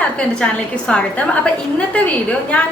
എല്ലാവർക്കും എന്റെ ചാനലിലേക്ക് സ്വാഗതം. അപ്പം ഇന്നത്തെ വീഡിയോ ഞാൻ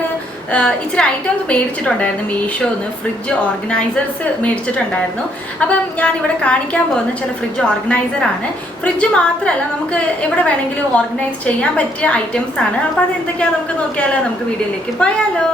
ഇച്ചിരി ഐറ്റംസ് മേടിച്ചിട്ടുണ്ടായിരുന്നു. മീഷോന്ന് ഫ്രിഡ്ജ് ഓർഗനൈസേഴ്സ് മേടിച്ചിട്ടുണ്ടായിരുന്നു. അപ്പം ഞാൻ ഇവിടെ കാണിക്കാൻ പോകുന്ന ചില ഫ്രിഡ്ജ് ഓർഗനൈസർ ആണ്. ഫ്രിഡ്ജ് മാത്രമല്ല നമുക്ക് എവിടെ വേണമെങ്കിലും ഓർഗനൈസ് ചെയ്യാൻ പറ്റിയ ഐറ്റംസ് ആണ്. അപ്പം അത് എന്തൊക്കെയാണെന്ന് നമുക്ക് നോക്കിയാലോ നമുക്ക് വീഡിയോയിലേക്ക് പോയാലോ.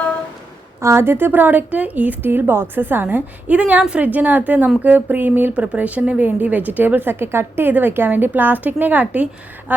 ആദ്യത്തെ പ്രോഡക്റ്റ് ഈ സ്റ്റീൽ ബോക്സസ് ആണ്. ഇത് ഞാൻ ഫ്രിഡ്ജിനകത്ത് നമുക്ക് പ്രീ മീൽ പ്രിപ്പറേഷന് വേണ്ടി വെജിറ്റബിൾസ് ഒക്കെ കട്ട് ചെയ്ത് വെക്കാൻ വേണ്ടി പ്ലാസ്റ്റിക്കിനെ കാട്ടി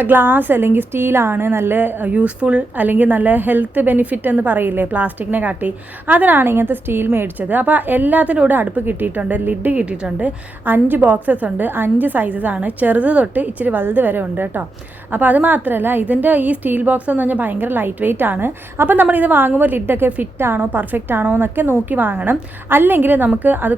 ഗ്ലാസ് അല്ലെങ്കിൽ സ്റ്റീലാണ് നല്ല യൂസ്ഫുൾ അല്ലെങ്കിൽ നല്ല ഹെൽത്ത് ബെനിഫിറ്റ് എന്ന് പറയില്ലേ പ്ലാസ്റ്റിക്കിനെ കാട്ടി. അതിനാണ് ഇങ്ങനത്തെ സ്റ്റീൽ മേടിച്ചത്. അപ്പോൾ എല്ലാത്തിന്റെ കൂടെ അടുപ്പ് കിട്ടിയിട്ടുണ്ട് ലിഡ് കിട്ടിയിട്ടുണ്ട് അഞ്ച് ബോക്സസ് ഉണ്ട് അഞ്ച് സൈസസ് ആണ്. ചെറുത് തൊട്ട് ഇച്ചിരി വലുത് വരെ ഉണ്ട് കേട്ടോ. അപ്പോൾ അത് മാത്രമല്ല ഇതിന്റെ ഈ സ്റ്റീൽ ബോക്സ് എന്ന് പറഞ്ഞാൽ ഭയങ്കര ലൈറ്റ് വെയിറ്റ് ആണ് അപ്പോൾ നമ്മളിത് വാങ്ങുമ്പോൾ ലിഡൊക്കെ ഫിറ്റ് ആണോ പെർഫെക്റ്റ് ആണോ എന്നൊക്കെ നോക്കി വാങ്ങണം. അല്ലെങ്കിൽ നമുക്ക് അത്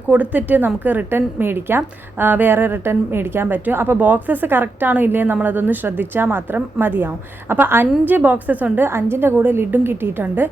കൊടുത്തിട്ട് നമുക്ക് റിട്ടേൺ മേടിക്കാം. വേറെ റിട്ടേൺ മേടിക്കാൻ പറ്റും. അപ്പോൾ ബോക്സസ് കറക്റ്റ് ആണോ ഇല്ലേ നമ്മളതൊന്ന് ശ്രദ്ധിച്ചാൽ മാത്രം മതിയാവും. അപ്പോൾ അഞ്ച് ബോക്സസ് ഉണ്ട്. അഞ്ചിന്റെ കൂടെ ലിഡും കിട്ടിയിട്ടുണ്ട്.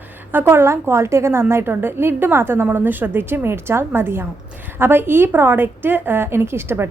കൊള്ളാം. ക്വാളിറ്റിയൊക്കെ നന്നായിട്ടുണ്ട്. ലിഡ് മാത്രം നമ്മളൊന്ന് ശ്രദ്ധിച്ച് മേടിച്ചാൽ മതിയാവും. അപ്പോൾ ഈ പ്രോഡക്റ്റ് എനിക്ക് ഇഷ്ടപ്പെട്ടു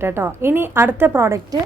ഇനി അടുത്ത പ്രോഡക്റ്റ്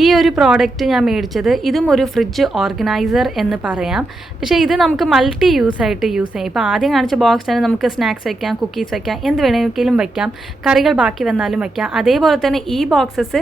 ഈ ഒരു പ്രോഡക്റ്റ് ഞാൻ മേടിച്ചത് ഇതും ഒരു ഫ്രിഡ്ജ് ഓർഗനൈസർ എന്ന് പറയാം. പക്ഷേ ഇത് നമുക്ക് മൾട്ടി യൂസ് ആയിട്ട് യൂസ് ചെയ്യാം. ഇപ്പോൾ ആദ്യം കാണിച്ച ബോക്സ് തന്നെ നമുക്ക് സ്നാക്സ് വയ്ക്കാം കുക്കീസ് വയ്ക്കാം എന്ത് വേണമെങ്കിലും വയ്ക്കാം കറികൾ ബാക്കി വന്നാലും വയ്ക്കാം അതേപോലെ തന്നെ ഈ ബോക്സസ്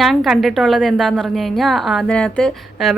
ഞാൻ കണ്ടിട്ടുള്ളത് എന്താണെന്ന് പറഞ്ഞു കഴിഞ്ഞാൽ അതിനകത്ത്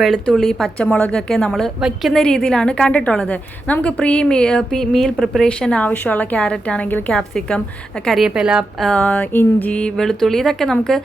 വെളുത്തുള്ളി പച്ചമുളകൊക്കെ നമ്മൾ വയ്ക്കുന്ന രീതിയിലാണ് കണ്ടിട്ടുള്ളത്. നമുക്ക് പ്രീ മീൽ പ്രിപ്പറേഷൻ ആവശ്യമുള്ള ക്യാരറ്റ് ആണെങ്കിൽ ക്യാപ്സിക്കം കരിയേപ്പില ഇഞ്ചി വെളുത്തുള്ളി ഇതൊക്കെ നമുക്ക്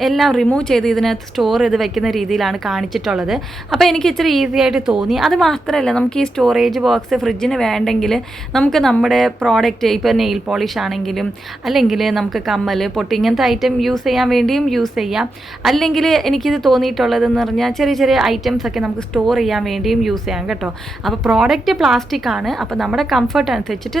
എല്ലാം റിമൂവ് ചെയ്ത് ഇതിനകത്ത് സ്റ്റോർ ചെയ്ത് വെക്കുന്ന രീതിയിലാണ് കാണിച്ചിട്ടുള്ളത്. അപ്പോൾ എനിക്ക് ഇച്ചിരി ഈസി ആയിട്ട് തോന്നി. അത് മാത്രമല്ല നമുക്ക് ഈ സ്റ്റോറേജ് ബോക്സ് ഫ്രിഡ്ജിന് വേണ്ടെങ്കിൽ നമുക്ക് നമ്മുടെ പ്രോഡക്റ്റ് ഇപ്പോൾ നെയിൽ പോളിഷ് ആണെങ്കിലും അല്ലെങ്കിൽ നമുക്ക് കമ്മൽ പൊട്ടി ഇങ്ങനത്തെ ഐറ്റം യൂസ് ചെയ്യാൻ വേണ്ടിയും യൂസ് ചെയ്യാം. അല്ലെങ്കിൽ എനിക്കിത് തോന്നിയിട്ടുള്ളതെന്ന് പറഞ്ഞാൽ ചെറിയ ചെറിയ ഐറ്റംസ് ഒക്കെ നമുക്ക് സ്റ്റോർ ചെയ്യാൻ വേണ്ടിയും യൂസ് ചെയ്യാം കേട്ടോ. അപ്പോൾ പ്രോഡക്റ്റ് പ്ലാസ്റ്റിക് ആണ്. അപ്പോൾ നമ്മുടെ കംഫർട്ട് അനുസരിച്ചിട്ട്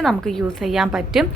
നമുക്ക് യൂസ് ചെയ്യാൻ പറ്റും.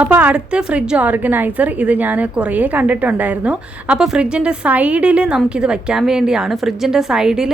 അപ്പോൾ അടുത്ത ഫ്രിഡ്ജ് ഓർഗനൈസർ ഇത് ഞാൻ കുറേ കണ്ടിട്ടുണ്ടായിരുന്നു. അപ്പോൾ ഫ്രിഡ്ജിന്റെ സൈഡിൽ നമുക്കിത് വയ്ക്കാൻ വേണ്ടിയാണ്. ഫ്രിഡ്ജിന്റെ സൈഡിൽ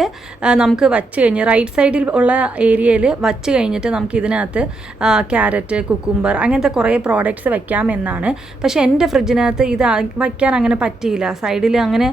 നമുക്ക് വച്ച് കഴിഞ്ഞ് റൈറ്റ് സൈഡിൽ ഉള്ള ഏരിയയിൽ വച്ച് കഴിഞ്ഞിട്ട് നമുക്ക് ഇതിനകത്ത് ക്യാരറ്റ് കുക്കുംബർ അങ്ങനത്തെ കുറേ പ്രോഡക്റ്റ്സ് വയ്ക്കാമെന്നാണ് പക്ഷേ എന്റെ ഫ്രിഡ്ജിനകത്ത് ഇത് വയ്ക്കാൻ അങ്ങനെ പറ്റിയില്ല. സൈഡിൽ അങ്ങനെ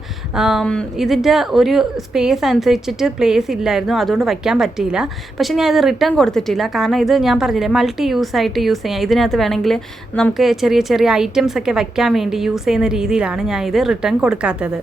ഇതിന്റെ ഒരു സ്പേസ് അനുസരിച്ചിട്ട് പ്ലേസ് ഇല്ലായിരുന്നു. അതുകൊണ്ട് വയ്ക്കാൻ പറ്റിയില്ല. പക്ഷേ ഞാൻ ഇത് റിട്ടേൺ കൊടുത്തിട്ടില്ല. കാരണം ഇത് ഞാൻ പറഞ്ഞില്ലേ മൾട്ടി യൂസ് ആയിട്ട് യൂസ് ചെയ്യാം. ഇതിനകത്ത് വേണമെങ്കിൽ നമുക്ക് ചെറിയ ചെറിയ ഐറ്റംസ് ഒക്കെ വയ്ക്കാൻ വേണ്ടി യൂസ് ചെയ്യുന്ന രീതിയിലാണ് ഞാൻ ഇത് റിട്ടേൺ കൊടുക്കാത്തത്.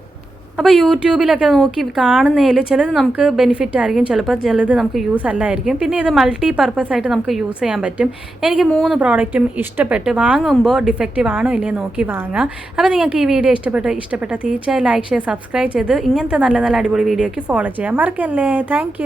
അപ്പോൾ യൂട്യൂബിലൊക്കെ നോക്കി കാണുന്നതിൽ ചിലത് നമുക്ക് ബെനിഫിറ്റ് ആയിരിക്കും ചിലപ്പോൾ ചിലത് നമുക്ക് യൂസ് അല്ലായിരിക്കും. പിന്നെ ഇത് മൾട്ടി പർപ്പസ് ആയിട്ട് നമുക്ക് യൂസ് ചെയ്യാൻ പറ്റും. എനിക്ക് മൂന്ന് പ്രോഡക്റ്റും ഇഷ്ടപ്പെട്ട് വാങ്ങുമ്പോൾ ഡിഫക്റ്റീവ് ആണോ ഇല്ലയോ നോക്കി വാങ്ങാം. അപ്പോൾ നിങ്ങൾക്ക് ഈ വീഡിയോ ഇഷ്ടപ്പെട്ട് ഇഷ്ടപ്പെട്ട തീർച്ചയായും ലൈക്ക് ഷെയർ സബ്സ്ക്രൈബ് ചെയ്ത് ഇങ്ങനത്തെ നല്ല നല്ല അടിപൊളി വീഡിയോയ്ക്ക് ഫോളോ ചെയ്യാം മറക്കല്ലേ. താങ്ക്